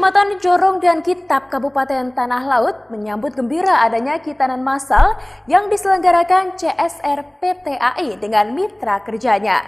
Kecamatan Jorong dan Kitab Kabupaten Tanah Laut menyambut gembira adanya kitanan massal yang diselenggarakan CSR PTAI dengan mitra kerjanya.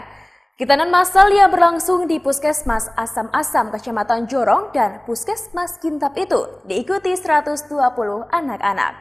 Kitanan massal yang berlangsung di Puskesmas Asam-Asam Kecamatan Jorong dan Puskesmas Kintab itu diikuti 120 anak-anak.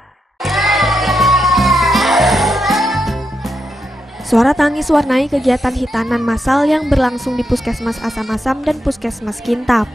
Suara tangis warnai kegiatan hitanan massal yang berlangsung di Puskesmas Asam-Asam dan Puskesmas Kintab.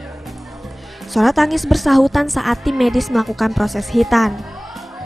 Suara tangis bersahutan saat tim medis melakukan proses hitan.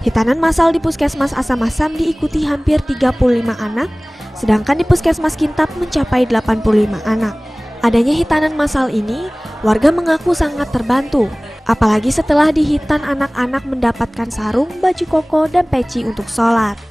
Hitanan massal di Puskesmas Asam-Asam diikuti hampir 35 anak, sedangkan di Puskesmas Kintab mencapai 85 anak. Adanya hitanan massal ini, warga mengaku sangat terbantu, apalagi setelah dihitan anak-anak mendapatkan sarung, baju koko, dan peci untuk sholat.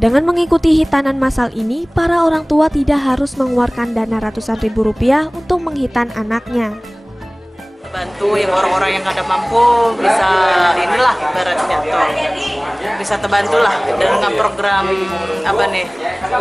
Dengan mengikuti hitanan massal ini, para orang tua tidak harus mengeluarkan dana ratusan ribu rupiah untuk menghitan anaknya. Bantu yang orang-orang yang kada mampu bisa inilah ibaratnya tuh bisa terbantu lah dengan program apa nih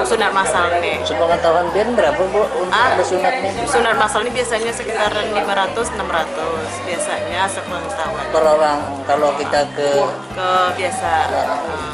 sunat masal nih. Sepengetahuan biar berapa bu untuk ah, sunatnya? Sunat masal ini biasanya sekitaran 500 600 biasanya sepengetahuan. Per orang kalau kita ke ke biasa. Nah.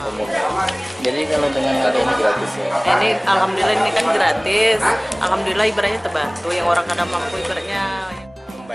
Jadi kalau dengan ada ini gratis ya? Ini alhamdulillah ini kan gratis. Alhamdulillah ibaratnya terbantu yang orang kada mampu ibaratnya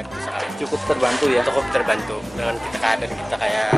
membantu sekali cukup terbantu ya? Cukup terbantu. Dengan kita keadaan kita kayak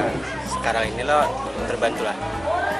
sekarang ini loh terbantu lah.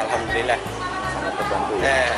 Alhamdulillah. Sangat terbantu ya. eh,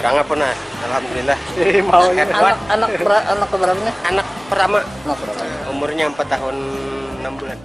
orang apa nah alhamdulillah. Mau anak anak anak, anak keberapa anak pertama. Anak pertama. Umurnya 4 tahun 6 bulan.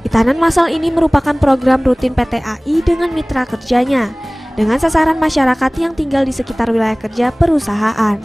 Hitanan masal ini merupakan program rutin PTAI dengan mitra kerjanya dengan sasaran masyarakat yang tinggal di sekitar wilayah kerja perusahaan.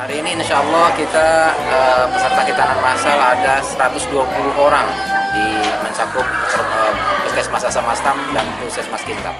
Hari ini insya Allah kita uh, peserta hitanan massal ada 120 orang di mencakup uh, Puskesmas Asam dan Puskesmas Kintab.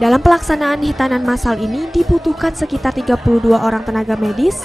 Dalam pelaksanaan hitanan massal ini dibutuhkan sekitar 32 orang tenaga medis,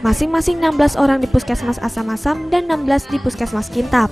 masing-masing 16 orang di Puskesmas Asam-Asam dan 16 di Puskesmas Kintab.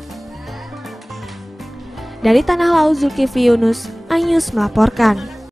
Dari Tanah Laut Zulkifli Yunus, Ayus melaporkan.